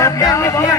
Gracias.